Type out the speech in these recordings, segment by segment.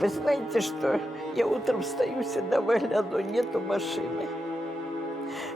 Вы знаете, что я утром встаю, всегда выгляну, нету машины.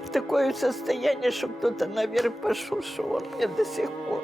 В такое состояние, что кто-то наверх пошел, что он мне до сих пор.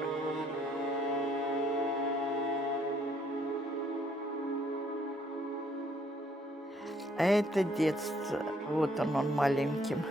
А это детство. Вот он, он маленьким.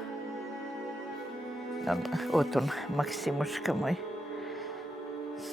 Он- вот он, Максимушка мой.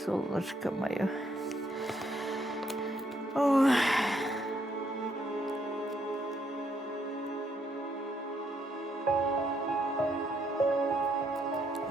Солнышко мое.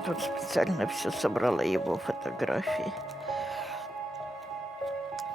Тут специально все собрала его фотографии.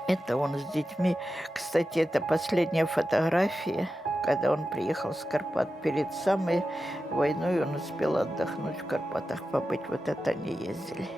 Это он с детьми. Кстати, это последняя фотография, когда он приехал с Карпат. Перед самой войной он успел отдохнуть в Карпатах, побыть. Вот это они ездили.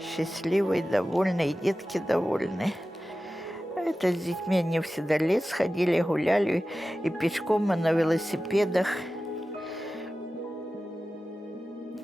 Счастливый, довольный, детки довольны. Это с детьми они всегда лес ходили, гуляли, и пешком, и на велосипедах.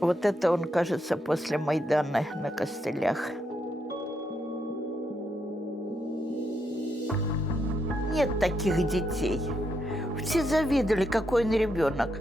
Вот это он, кажется, после Майдана на костылях. Нет таких детей. Все завидовали, какой он ребенок.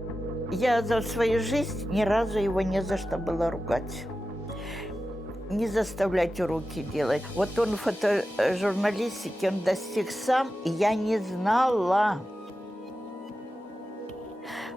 Я за свою жизнь ни разу его не за что было ругать. Не заставлять уроки делать. Вот он в фотожурналистике, он достиг сам, и я не знала.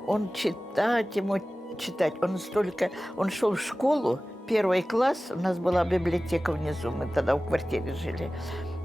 Он читать ему читать. Он столько... Он шел в школу, первый класс, у нас была библиотека внизу, мы тогда в квартире жили.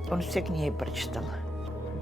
Он все книги прочитал.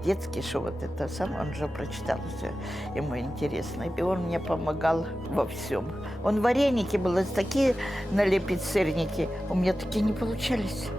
Детский, что вот это сам, он же прочитал все, ему интересно. И он мне помогал во всем. Он вареники было такие налепить сырники, у меня такие не получались.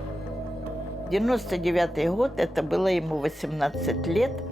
99 год, это было ему 18 лет,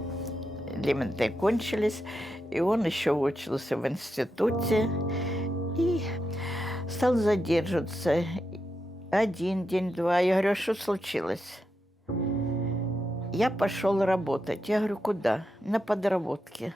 элементы кончились, и он еще учился в институте и стал задерживаться. Один день, два. Я говорю, «А что случилось? Я пошел работать. Я говорю, куда? На подработке.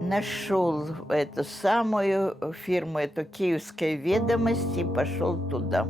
Нашел эту самую фирму, эту «Киевская ведомость» и пошел туда.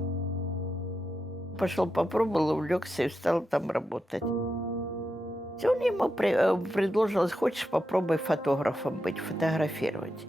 Пошел, попробовал, увлекся и стал там работать. Он ему э, предложил, хочешь, попробуй фотографом быть, фотографировать.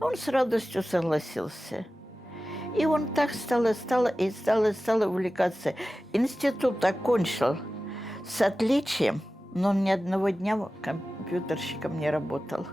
Он с радостью согласился. И он так стал стал, и стал, и стал увлекаться. Институт окончил с отличием, но ни одного дня компьютерщиком не работал.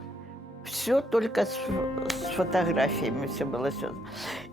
Все только с, с фотографиями все было связано.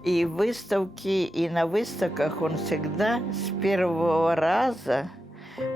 И выставки, и на выставках он всегда с первого раза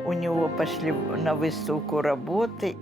у него пошли на выставку работы.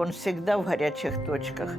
Он всегда в горячих точках.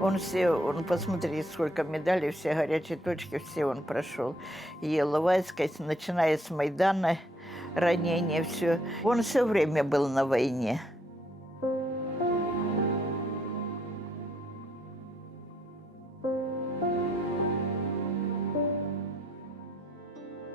Он все, он посмотри, сколько медалей, все горячие точки, все он прошел. И Иловайская, начиная с Майдана, ранения, все. Он все время был на войне.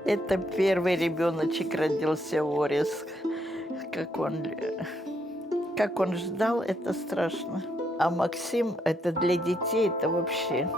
Это первый ребеночек родился Орис. Как он, э, как он ждал, это страшно. А Максим, это для детей, это вообще.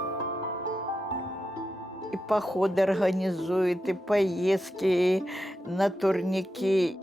И походы организует, и поездки и на турники.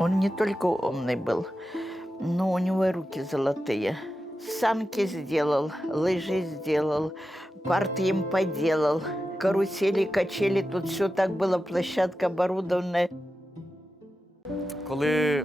Он не только умный был, но у него и руки золотые. Санки сделал, лыжи сделал, парт им поделал, карусели, качели, тут все так было, площадка оборудованная. Коли е,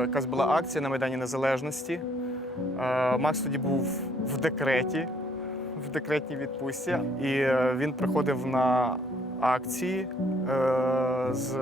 якась була акція на Майдані Незалежності, е, Макс тоді був в декреті, в декретній відпустці, і е, він приходив на акції е, з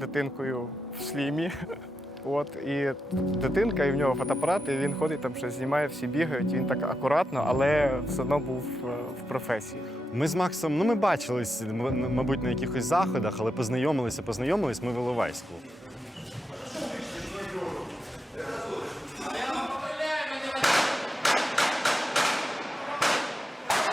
дитинкою в слімі. От, і дитинка, і в нього фотоапарат, і він ходить там щось знімає, всі бігають. Він так акуратно, але все одно був е, в професії. Ми з Максом, ну ми бачились, мабуть, на якихось заходах, але познайомилися, познайомились ми в Іловайську.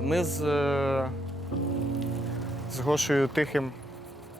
Ми з, е, з Гошею Тихим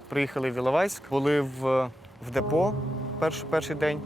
приїхали в Іловайськ, були в, в депо перш, перший день.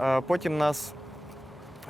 Е, Потім нас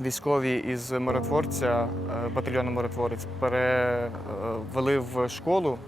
військові із миротворця, е, батальйону миротворець, перевели в школу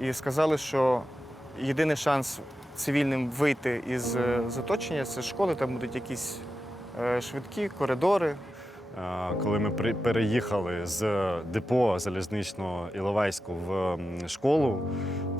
і сказали, що єдиний шанс цивільним вийти із заточення оточення це школи, там будуть якісь е, швидкі коридори. Е, Коли ми переїхали з депо залізничного Іловайську в школу,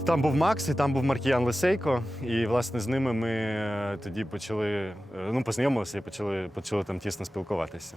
там був Макс і там був Маркіян Лисейко. І власне з ними ми е, тоді почали е, ну, познайомилися і почали, почали там тісно спілкуватися.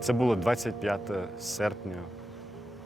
Це було 25 серпня,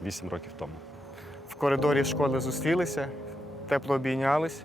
8 років тому. В коридорі школи зустрілися, тепло обійнялись.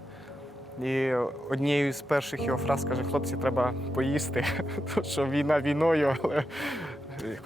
І однією з перших його фраз каже: хлопці, треба поїсти, тому що війна війною, але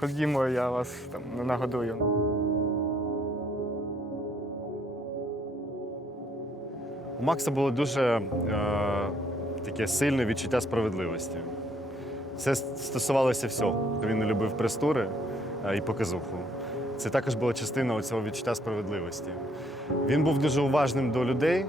ходімо, я вас там не нагодую. У Макса було дуже е, таке сильне відчуття справедливості. Це стосувалося всього. Він не любив престури е, і показуху. Це також була частина цього відчуття справедливості. Він був дуже уважним до людей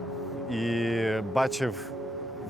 і бачив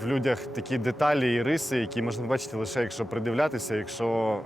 в людях такі деталі і риси, які можна бачити лише якщо придивлятися, якщо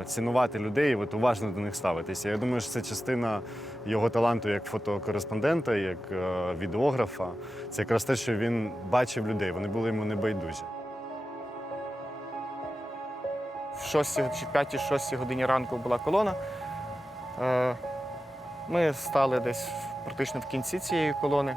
е, цінувати людей, і от уважно до них ставитися. Я думаю, що це частина його таланту як фотокореспондента, як е, відеографа. Це якраз те, що він бачив людей, вони були йому небайдужі. В 6 чи 5-6 годині ранку була колона. Е, Ми стали десь практично в кінці цієї колони.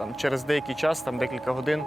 Там, через деякий час, там декілька годин,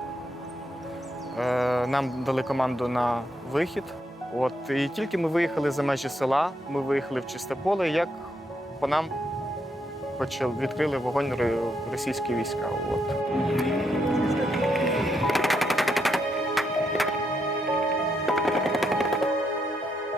е, нам дали команду на вихід. От, і тільки ми виїхали за межі села, ми виїхали в чисте поле, як по нам почали, відкрили вогонь російські війська. От.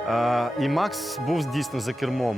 Е, І Макс був дійсно за кермом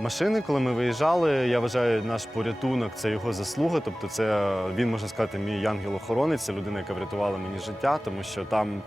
машини, коли ми виїжджали. Я вважаю, наш порятунок це його заслуга. Тобто, це він можна сказати, мій ангел-охоронець, це людина, яка врятувала мені життя, тому що там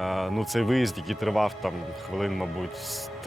е, ну, цей виїзд, який тривав там хвилин, мабуть,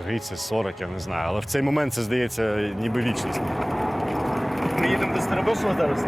30-40, я не знаю. Але в цей момент це здається ніби вічність. Ми їдемо до Старобишева зараз.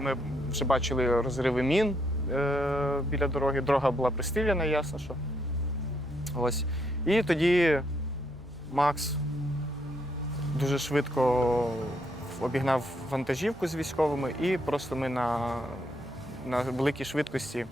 Ми вже бачили розриви мін е, біля дороги. Дорога була пристріляна, ясно, що. Ось. І тоді Макс дуже швидко обігнав вантажівку з військовими, і просто ми на, на великій швидкості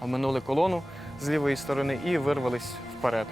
оминули колону з лівої сторони і вирвались вперед.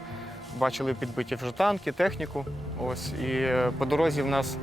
Бачили підбиті вже танки, техніку. Ось. І е, по дорозі в нас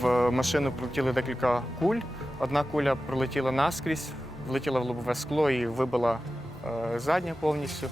в машину прилетіли декілька куль. Одна куля пролетіла наскрізь, влетіла в лобове скло і вибила е, заднє повністю.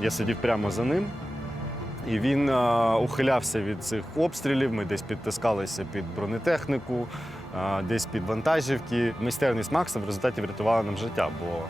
Я сидів прямо за ним, і він а, ухилявся від цих обстрілів. Ми десь підтискалися під бронетехніку, а, десь під вантажівки. Майстерність Макса в результаті врятувала нам життя, бо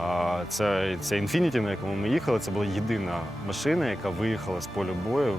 а, це, це Infiniti, на якому ми їхали, це була єдина машина, яка виїхала з поля бою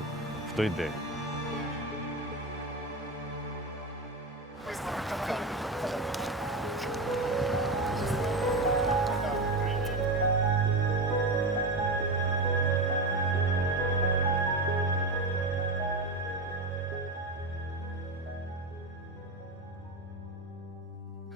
в той день.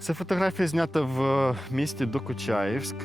Це фотографія знята в місті Докучаєвськ,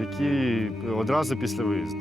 який одразу після виїзду.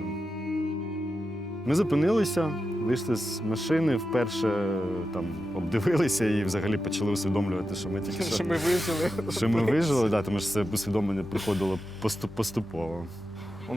Ми зупинилися, вийшли з машини, вперше там обдивилися і взагалі почали усвідомлювати, що ми тільки що, Що ми вижили. що ми вижили, да, тому що це усвідомлення приходило поступ- поступово.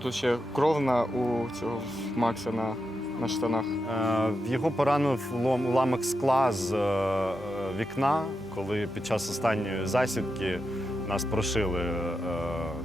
Тут ще кров на, у цього Макса на, на штанах. Е, Його поранив уламок скла з е, вікна, коли під час останньої засідки нас прошили е,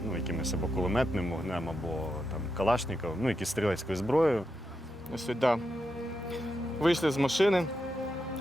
ну, якимось або кулеметним вогнем, або там калашником, ну, якісь стрілецькою зброєю. Ось да. Вийшли з машини,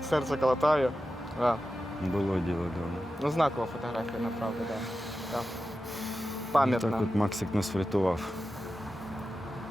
серце калатає. Да. Було діло дома. Ну, знакова фотографія, направду, да. Да. Пам'ятна. Так от Максик нас врятував.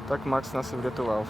Так Макс нас і врятував.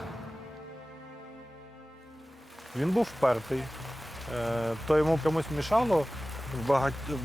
Він був впертий. Е, То йому комусь мішало,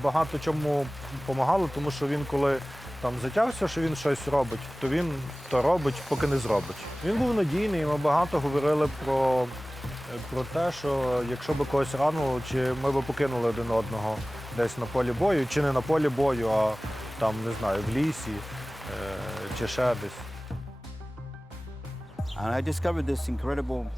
багато чому допомагало, тому що він коли там затявся, що він щось робить, то він то робить, поки не зробить. Він був надійний, ми багато говорили про, про те, що якщо би когось ранило, чи ми б покинули один одного десь на полі бою, чи не на полі бою, а там, не знаю, в лісі е, чи ще десь.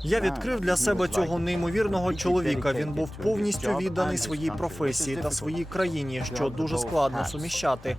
Я відкрив для себе цього неймовірного чоловіка. Він був повністю відданий своїй професії та своїй країні, що дуже складно суміщати.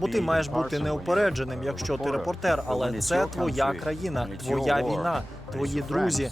Бо ти маєш бути неупередженим, якщо ти репортер, але це твоя країна, твоя війна, твої друзі.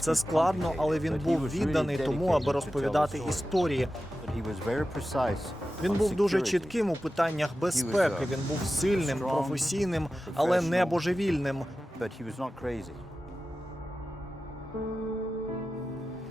Це складно, але він був відданий тому, аби розповідати історії. Він був дуже чітким у питаннях безпеки. Він був сильним, професійним, але не божевільним.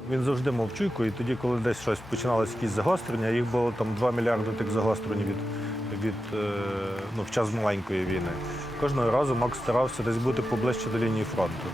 Він завжди мав чуйку, і тоді, коли десь щось починалось якісь загострення, їх було там 2 мільярди тих загострень від, від е, ну, в час маленької війни. Кожного разу Макс старався десь бути поближче до лінії фронту.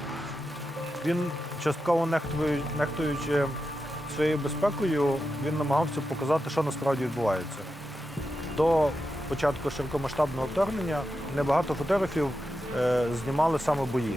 Він частково нехтуючи, своєю безпекою, він намагався показати, що насправді відбувається. До початку широкомасштабного вторгнення небагато фотографів знімали саме бої.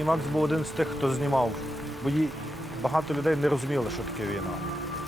І Макс був один з тих, хто знімав бої. Багато людей не розуміли, що таке війна.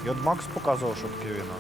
І от Макс показував, що таке війна.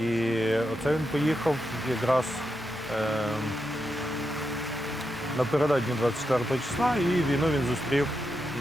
І оце він поїхав якраз е, напередодні 24 числа, і війну він зустрів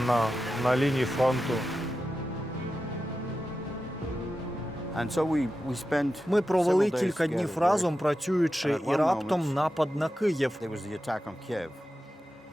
на, на лінії фронту. Ми провели кілька днів разом, працюючи, і раптом напад на Київ.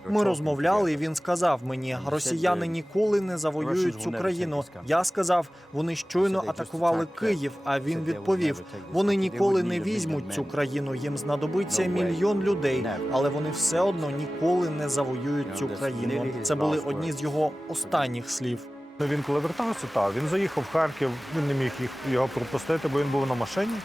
Ми розмовляли, і він сказав мені: росіяни ніколи не завоюють цю країну. Я сказав, вони щойно атакували Київ. А він відповів: вони ніколи не візьмуть цю країну. Їм знадобиться мільйон людей, але вони все одно ніколи не завоюють цю країну. Це були одні з його останніх слів. Ну, він коли вертався, так, він заїхав в Харків, він не міг їх, його пропустити, бо він був на машині.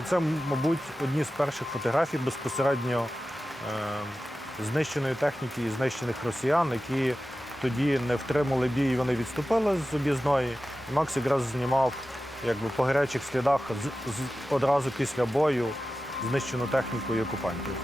І це, мабуть, одні з перших фотографій безпосередньо е, знищеної техніки і знищених росіян, які тоді не втримали бій, і вони відступили з об'їзної. І Макс якраз знімав якби, по гарячих слідах з, з, одразу після бою знищену техніку і окупантів.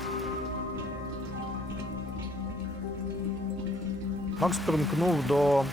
Макс примкнув до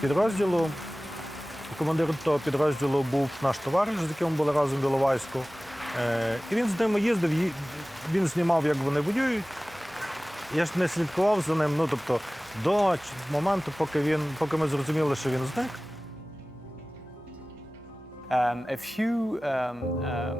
підрозділу. Командиром того підрозділу був наш товариш, з яким ми були разом в Іловайську. Е, І він з ними їздив, він знімав, як вони воюють. Я ж не слідкував за ним. Ну, тобто, до моменту, поки він, поки ми зрозуміли, що він зник. Um, a few um, um,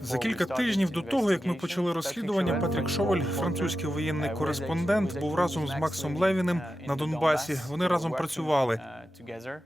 За кілька тижнів до того, як ми почали розслідування, Патрік Шовель, французький воєнний uh, кореспондент, був разом з Максом Левіним uh, на Донбасі. Вони разом працювали. uh,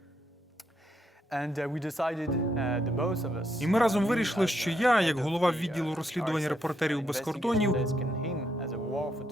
І ми разом вирішили, що я, як голова відділу розслідування репортерів без кордонів,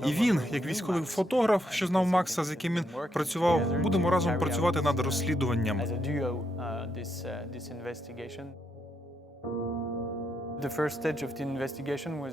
і він, як військовий фотограф, що знав Макса, з яким він працював, будемо разом працювати над розслідуванням.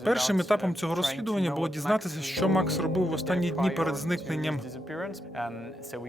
Першим етапом uh, цього розслідування було дізнатися, що Макс робив в останні дні перед зникненням.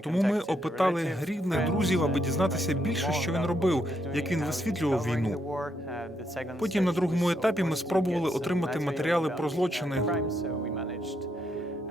Тому ми опитали рідних, друзів, аби uh, дізнатися більше, що він робив, як він висвітлював війну. Uh, Потім на другому етапі ми спробували отримати матеріали про злочини.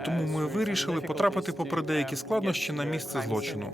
Тому ми вирішили потрапити попри деякі um, складнощі на місце злочину.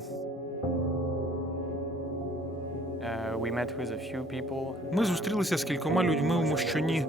Ми зустрілися з кількома людьми у Мощуні.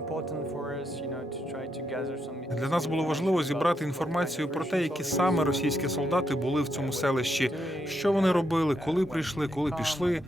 Для нас було важливо зібрати інформацію про те, які саме російські солдати були в цьому селищі, що вони робили, коли прийшли, коли пішли.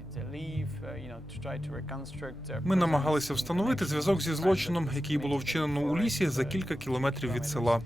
Ми намагалися встановити зв'язок зі злочином, який було вчинено у лісі за кілька кілометрів від села.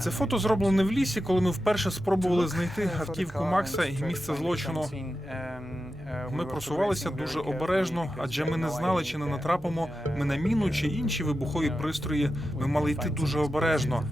Це фото зроблене в лісі, коли ми вперше спробували знайти автівку Макса і місце злочину. Ми просувалися дуже обережно, адже ми не знали, чи не натрапимо ми на міну чи інші вибухові пристрої. Ми мали йти дуже обережно.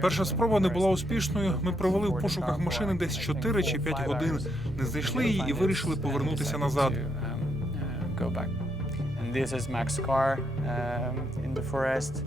Перша спроба не була успішною. Ми провели в пошуках машини десь 4 чи 5 годин. Не знайшли її і вирішили повернутися назад.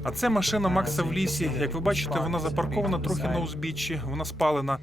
А це машина Макса в лісі. Як ви бачите, вона запаркована трохи на узбіччі, вона спалена.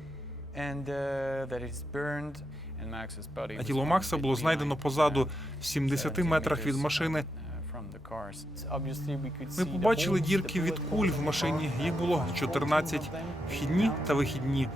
А тіло Макса було знайдено позаду, в 70 метрах від машини. Ми побачили дірки від куль в машині. Їх було 14, вхідні та вихідні.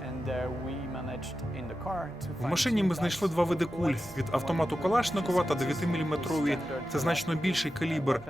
В машині ми знайшли два види куль від автомату Калашникова та 9-мм. Це значно більший калібр.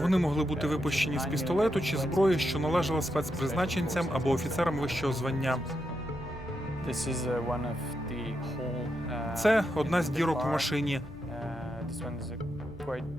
Вони могли бути випущені з пістолету чи зброї, що належала спецпризначенцям або офіцерам вищого звання. Це одна з дірок в машині.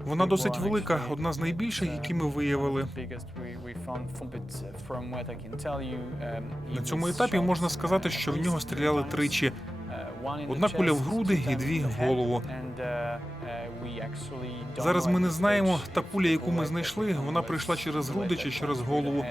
Вона досить велика, одна з найбільших, які ми виявили. На цьому етапі можна сказати, що в нього стріляли тричі. Одна куля в груди і дві в голову. Зараз ми не знаємо, та куля, яку ми знайшли, вона прийшла через груди чи через голову.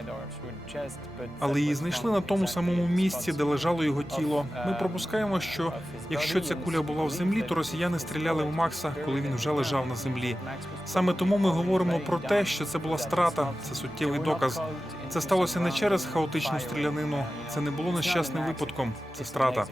Але її знайшли на тому самому місці, де лежало його тіло. Ми пропускаємо, що якщо ця куля була в землі, то росіяни стріляли в Макса, коли він вже лежав на землі. Саме тому ми говоримо про те, що це була страта, це суттєвий доказ. Це сталося не через хаотичну стрілянину. Це не було нещасним випадком. Це страта.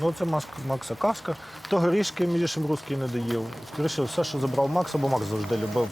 Ну, це Макс, Макса каска. То горішки, між іншим, русський не доїв. Скоріше, все, що забрав Макс, бо Макс завжди любив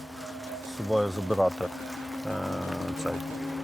з собою забирати е, цей.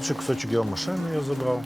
Ще кусочок його машини я забрав.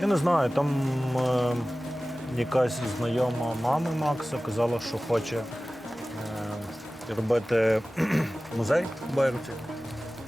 Я не знаю, там е, якась знайома мами Макса казала, що хоче е, робити музей в Байруті.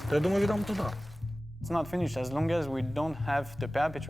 То я думаю, віддам туди.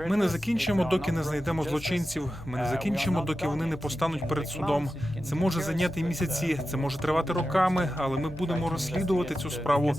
Ми не закінчимо, доки не знайдемо злочинців. Ми не закінчимо, доки вони не постануть перед судом. Це може зайняти місяці, це може тривати роками, але ми будемо розслідувати цю справу.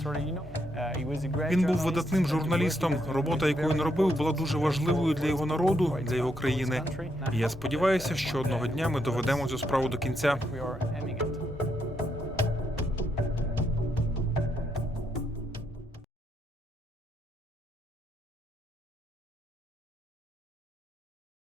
Він був видатним журналістом. Робота, яку він робив, була дуже важливою для його народу, для його країни. І я сподіваюся, що одного дня ми доведемо цю справу до кінця.